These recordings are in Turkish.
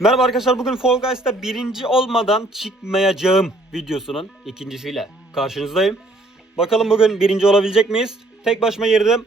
Merhaba arkadaşlar bugün Fall Guys'ta birinci olmadan çıkmayacağım videosunun ikincisiyle karşınızdayım. Bakalım bugün birinci olabilecek miyiz? Tek başıma girdim.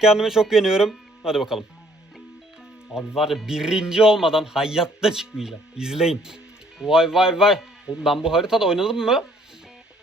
Kendime çok güveniyorum. Hadi bakalım. Abi var ya birinci olmadan hayatta çıkmayacağım. İzleyin. Vay vay vay. Oğlum ben bu haritada oynadım mı?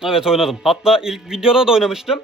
Evet oynadım. Hatta ilk videoda da oynamıştım.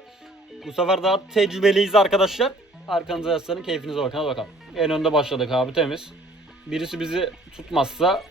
Bu sefer daha tecrübeliyiz arkadaşlar. Arkanıza yaslanın keyfinize bakın. Hadi bakalım. En önde başladık abi temiz birisi bizi tutmazsa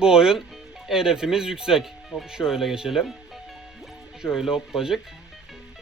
bu oyun hedefimiz yüksek. Hop şöyle geçelim. Şöyle hoppacık.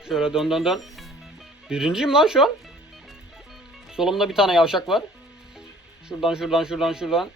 Şöyle dön dön dön. Birinciyim lan şu an. Solumda bir tane yavşak var. Şuradan şuradan şuradan şuradan.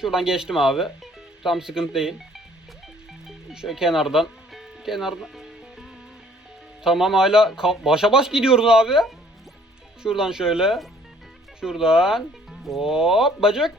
Şuradan geçtim abi. Tam sıkıntı değil. Şöyle kenardan. Kenardan. Tamam hala başa baş gidiyoruz abi. Şuradan şöyle. Şuradan. Hop bacak.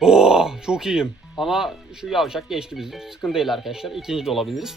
Oh çok iyiyim. Ama şu yavşak geçti bizi. Sıkıntı değil arkadaşlar. İkinci de olabiliriz.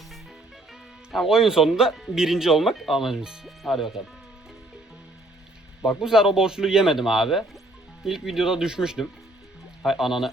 Ama oyun sonunda birinci olmak amacımız. Hadi bakalım. Bak bu sefer o boşluğu yemedim abi. İlk videoda düşmüştüm. Hay ananı.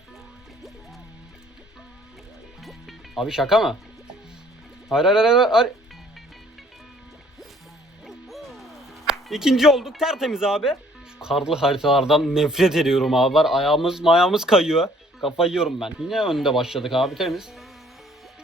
Abi şaka mı? Hayır hayır hayır hayır. İkinci olduk tertemiz abi. Şu karlı haritalardan nefret ediyorum abi. Var ayağımız mayağımız kayıyor. Kafayı yiyorum ben. Yine önde başladık abi temiz.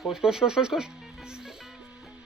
Koş koş koş koş koş.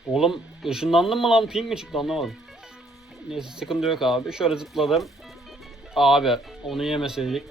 Oğlum ışınlandın mı lan? Ping mi çıktı anlamadım. Neyse sıkıntı yok abi. Şöyle zıpladım. Abi onu yemeseydik.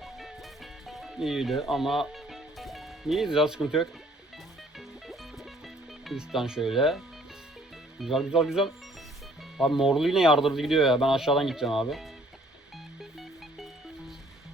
İyiydi ama iyiyiz ya sıkıntı yok. Üstten şöyle. Güzel güzel güzel. Abi morlu yine yardırdı gidiyor ya. Ben aşağıdan gideceğim abi.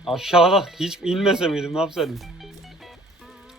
Aşağıda hiç inmese miydim ne yapsaydım?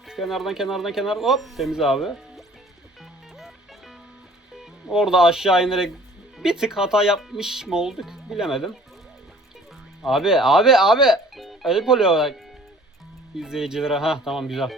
Şu kenardan kenardan kenar hop temiz abi. Orada aşağı inerek bir tık hata yapmış mı olduk bilemedim. Abi abi abi ayıp oluyor bak. İzleyicilere ha tamam güzel.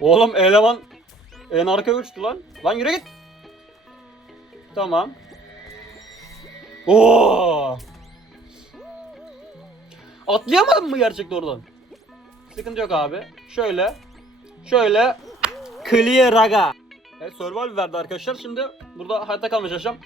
Oğlum eleman en arka uçtu lan. Lan yürü git. Tamam. Oo! Atlayamadım mı gerçekten oradan? Sıkıntı yok abi. Şöyle. Şöyle. Clear aga. Evet survival verdi arkadaşlar. Şimdi burada hayatta kalmaya çalışacağım.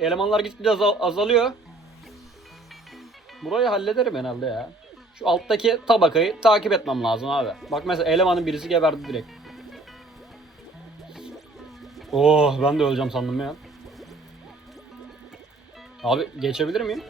Elemanlar gitgide azal- azalıyor. Burayı hallederim herhalde ya. Şu alttaki tabakayı takip etmem lazım abi. Bak mesela elemanın birisi geberdi direkt. Oh ben de öleceğim sandım ya. Abi geçebilir miyim?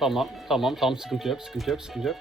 Tamam, tamam, tam sıkıntı yok, sıkıntı yok, sıkıntı yok.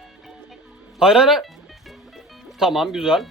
Hayır, hayır. Tamam, güzel.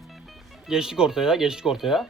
Geçtik ortaya, geçtik ortaya.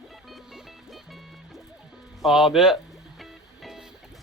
Abi.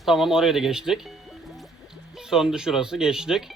Tamam, oraya da geçtik. Söndü şurası, geçtik.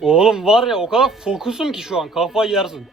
Oğlum var ya o kadar fokusum ki şu an, kafayı yersin.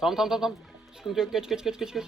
Tamam, tamam, tamam, tamam. Sıkıntı yok, geç, geç, geç, geç, geç.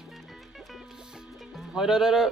Hayır, hayır, hayır.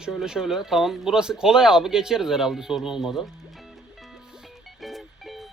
Şöyle şöyle tamam burası kolay abi geçeriz herhalde sorun olmadı.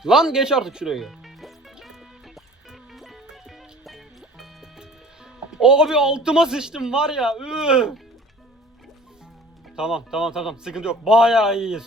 Lan geç artık şurayı. Abi altıma sıçtım var ya. Üf. Tamam tamam tamam sıkıntı yok bayağı iyiyiz.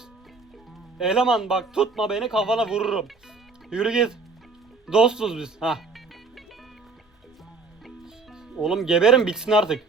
Eleman bak tutma beni kafana vururum. Yürü git. Dostuz biz. ha. Oğlum geberim bitsin artık.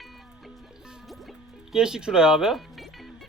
Geçtik şuraya abi.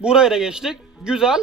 Buraya da geçtik. Güzel.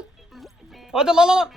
Hadi lan. lan.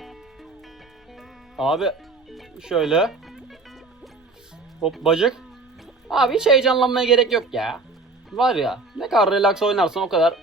Abi şöyle. Hop bacık. Abi hiç heyecanlanmaya gerek yok ya. Var ya ne kadar relax oynarsan o kadar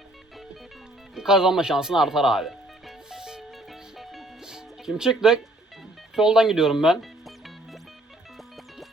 kazanma şansın artar abi. Şimdi çıktık. Soldan gidiyorum ben.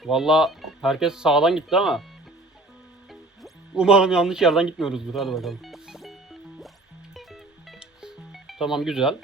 Valla herkes sağdan gitti ama. Umarım yanlış yerden gitmiyoruzdur. Hadi bakalım. Tamam güzel.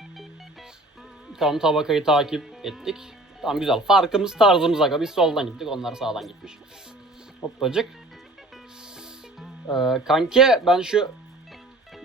Tamam tabakayı takip ettik. Tamam güzel. Farkımız tarzımız aga. Biz soldan gittik. Onlar sağdan gitmiş. Hoppacık. Ee, kanke ben şu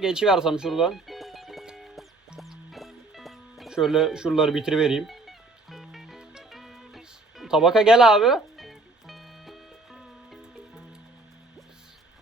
geçiversem şuradan. Şöyle şuraları bitirivereyim. Tabaka gel abi.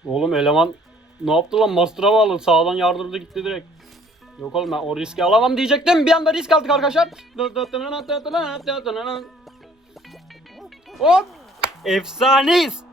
Oğlum eleman ne yaptı lan? Master'a bağlı. Sağdan yardırdı gitti direkt. Yok oğlum ben o riski alamam diyecektim. Bir anda risk aldık arkadaşlar. Hop. Efsaneyiz.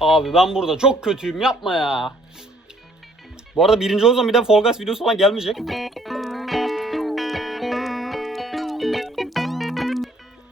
Abi ben burada çok kötüyüm yapma ya. Bu arada birinci o zaman bir de Fall videosu falan gelmeyecek.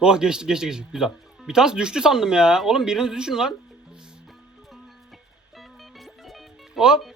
Oh geçti geçti geçti güzel. Bir tanesi düştü sandım ya. Oğlum biriniz düşün lan. Hop.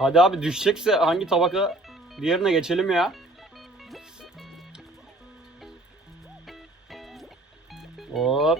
Hadi abi düşecekse hangi tabaka diğerine geçelim ya. Hop.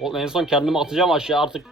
Oğlum en son kendimi atacağım aşağı artık.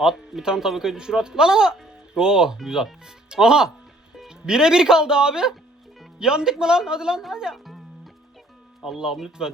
At bir tane tabakayı düşür at. Lan ama. Oh güzel. Aha. Bire bir kaldı abi. Yandık mı lan? Hadi lan hadi. Allah'ım lütfen.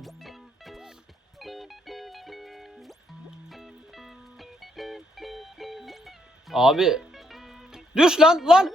Abi. Düş lan lan.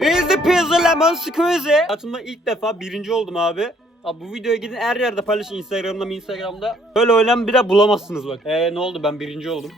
Easy peasy lemon squeezy. Hayatımda ilk defa birinci oldum abi. Abi bu videoya gidin her yerde paylaşın Instagram'da Instagram'da. Böyle oynayan bir de bulamazsınız bak. Eee ne oldu ben birinci oldum.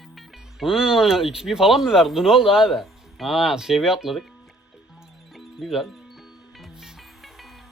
Hmm, XP falan mı verdi ne oldu abi? Ha seviye atladık. Güzel.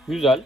Güzel.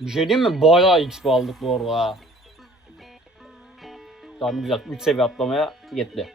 Bir şey diyeyim mi? Bayağı XP aldık bu arada ha. Tamam güzel. 3 seviye atlamaya yetti.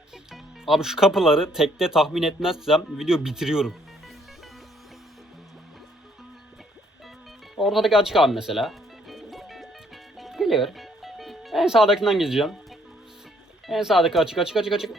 Abi şu kapıları tekte tahmin etmezsem video bitiriyorum. Ortadaki açık abi mesela. Geliyor. En sağdakinden gideceğim. En sağdaki açık açık açık açık.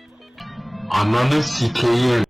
Ananı sikeyim.